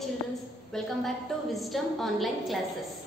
children, welcome back to Wisdom Online Classes.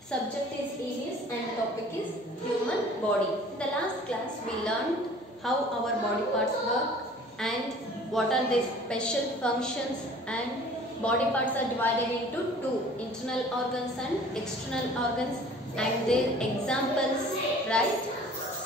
Subject is EVS and topic is human body. In the last class we learned how our body parts work and what are their special functions and body parts are divided into two internal organs and external organs and their examples right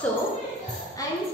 so and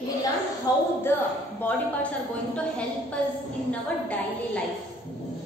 we learned how the body parts are going to help us in our daily life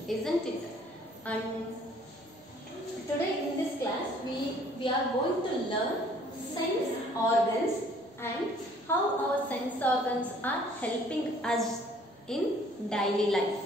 isn't it? And today in this class we we are going to learn sense organs and how our sense organs are helping us in daily life.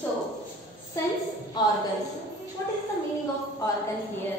So sense organs what is the meaning of organ here?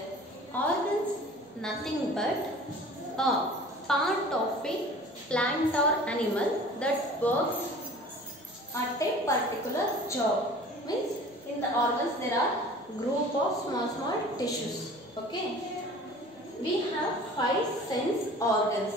Organs nothing but a part of a plant or animal that works at a particular job means in the organs there are group of small small tissues okay? We have five sense organs.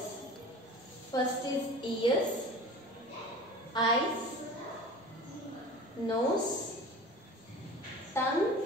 First is ears eyes nose tongue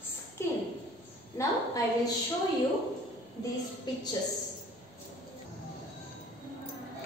skin. Now i will show you these pictures.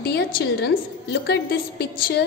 Dear children look at this picture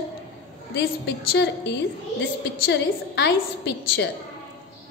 this picture is this picture is eyes picture.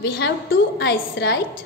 We have two eyes right?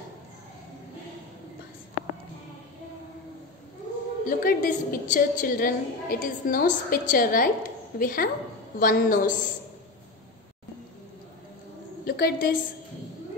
Look at this picture children. It is nose picture right? We have one nose. Look at this.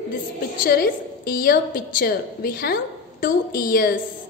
This picture is ear picture. We have two ears.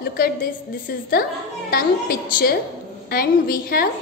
Look at this. This is the tongue picture and we have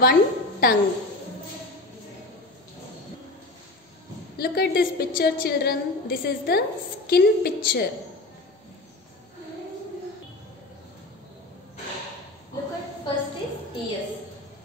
one tongue. Look at this picture children. This is the skin picture. Look at first is ears.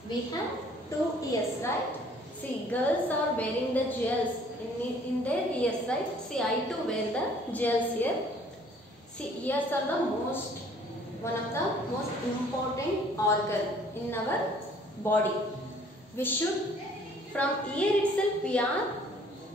We have two ears right? See girls are wearing the gels. In, in their ears right? See i too wear the gels here. See ears are the most one of the most important organ in our body. We should from ear itself we are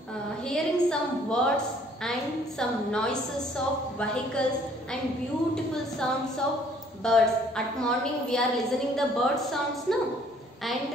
uh, hearing some words and some noises of vehicles and beautiful sounds of birds. At morning we are listening the bird sounds now and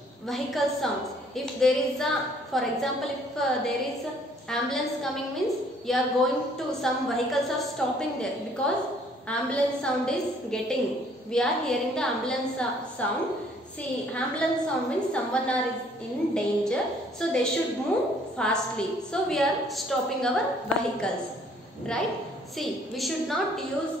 vehicle sounds. If there is a for example if uh, there is ambulance coming means you are going to some vehicles are stopping there because ambulance sound is getting we are hearing the ambulance sound. See ambulance sound means someone are in danger so they should move fastly. So we are stopping our vehicles right? See we should not use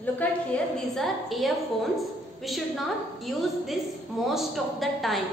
look at here these are earphones. We should not use this most of the time.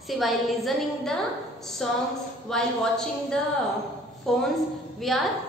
See while listening the songs while watching the phones we are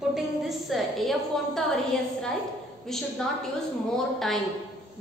putting this uh, earphone to our ears right we should not use more time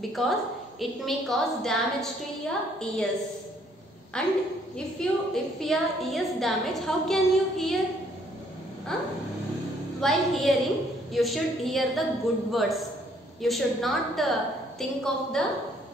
because it may cause damage to your ears. And if you if your ears damage how can you hear? Huh? while hearing you should hear the good words. You should not uh, think of the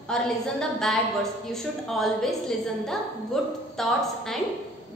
or listen the bad words. You should always listen the good thoughts and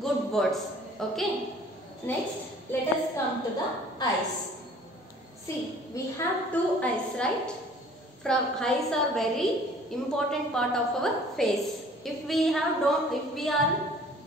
good words. Okay? Next let us come to the eyes see we have two eyes right? From eyes are very important part of our face. If we have don't if we are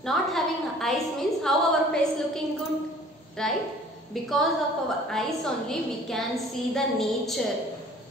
not having eyes means how our face looking good right? Because of our eyes only we can see the nature.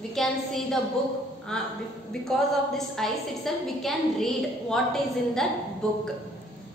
We can see the book. Uh, because of this eyes itself we can read what is in that book.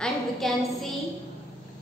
And we can see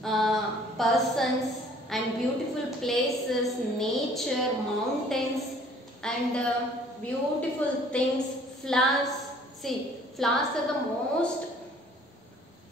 uh, persons and beautiful places nature mountains and uh, beautiful things flowers. See flowers are the most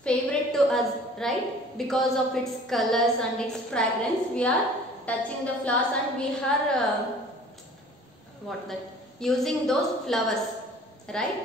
favorite to us right? Because of its colors and its fragrance we are touching the flowers and we are uh, what that using those flowers right?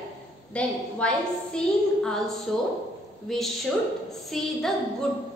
Then while seeing also we should see the good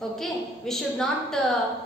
okay? We should not uh,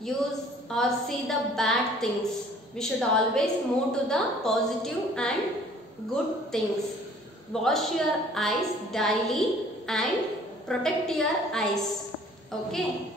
use or see the bad things. We should always move to the positive and good things. Wash your eyes daily and protect your eyes. Okay?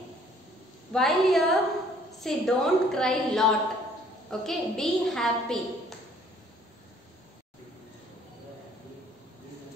While you're see don't cry lot. Okay? Be happy.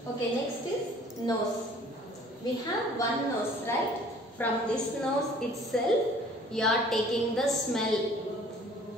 Okay next is nose. We have one nose right from this nose itself you are taking the smell.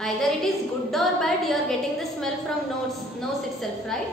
Either it is good or bad you are getting the smell from nose nose itself right?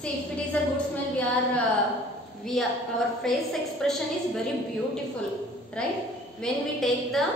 See if it is a good smell we are uh, we are our face expression is very beautiful right? When we take the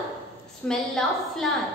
smell of flower.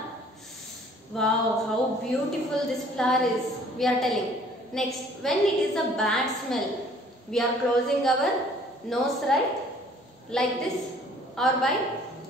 Wow how beautiful this flower is we are telling. Next when it is a bad smell we are closing our nose right? Like this or by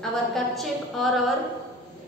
our kerchief or our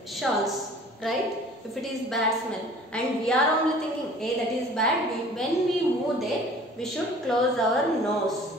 shawls right? If it is bad smell. And we are only thinking hey that is bad. We, when we move there we should close our nose.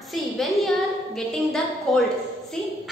See when you are getting the cold see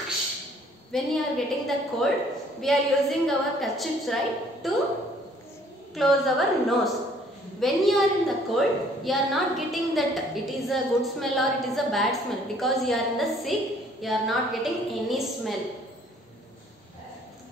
when you are getting the cold we are using our kerchiefs right to close our nose when you are in the cold you are not getting that it is a good smell or it is a bad smell. Because you are in the sick you are not getting any smell.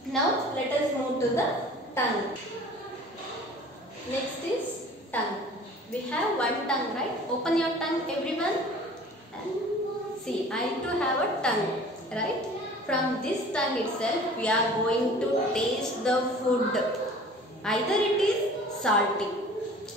Now let us move to the tongue. Next is tongue. We have one tongue right? Open your tongue everyone. And see i too have a tongue right? From this tongue itself we are going to taste the food. Either it is salty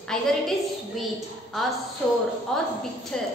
either it is sweet or sour or bitter.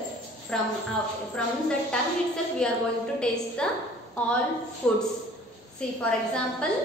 From uh, from the tongue itself we are going to taste the all foods. See for example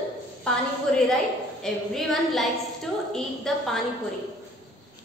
pani puri right? Everyone likes to eat the pani puri.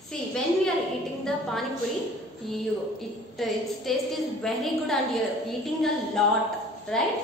See when we are eating the pani puri you it its taste is very good and you are eating a lot right?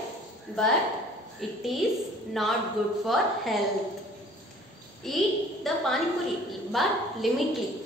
But it is not good for health eat the pani puri but limitly.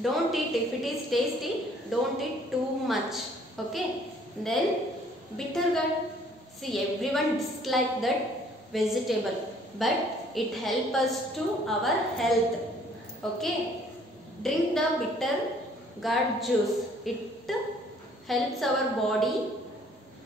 Don't eat. If it is tasty don't eat too much. Okay? Then bitter gourd see everyone dislike that vegetable but it help us to our health. Okay? Drink the bitter gourd juice. It helps our body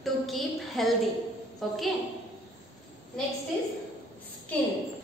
to keep healthy. Okay? Next is skin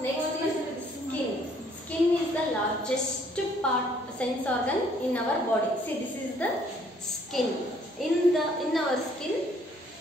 Next is skin. Skin is the largest part sense organ in our body. See this is the skin. In the in our skin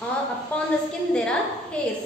or upon the skin there are hairs.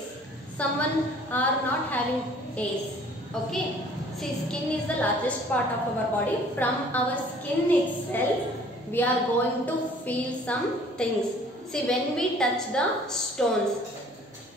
Someone are not having hairs. Okay. See skin is the largest part of our body. From our skin itself we are going to feel some things. See when we touch the stones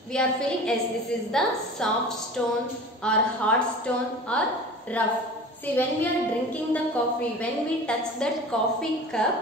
we are feeling yes this is the soft stone or hard stone or rough see when we are drinking the coffee when we touch that coffee cup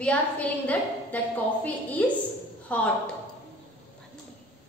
we are feeling that that coffee is hot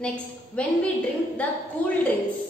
next when we drink the cool drinks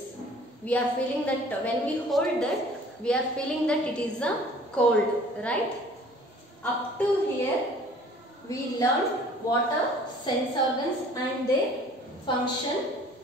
we are feeling that when we hold that we are feeling that it is a cold right up to here we learned what are sense organs and their function.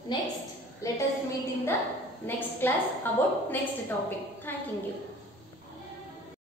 Next, let us meet in the next class about next topic. Thanking you.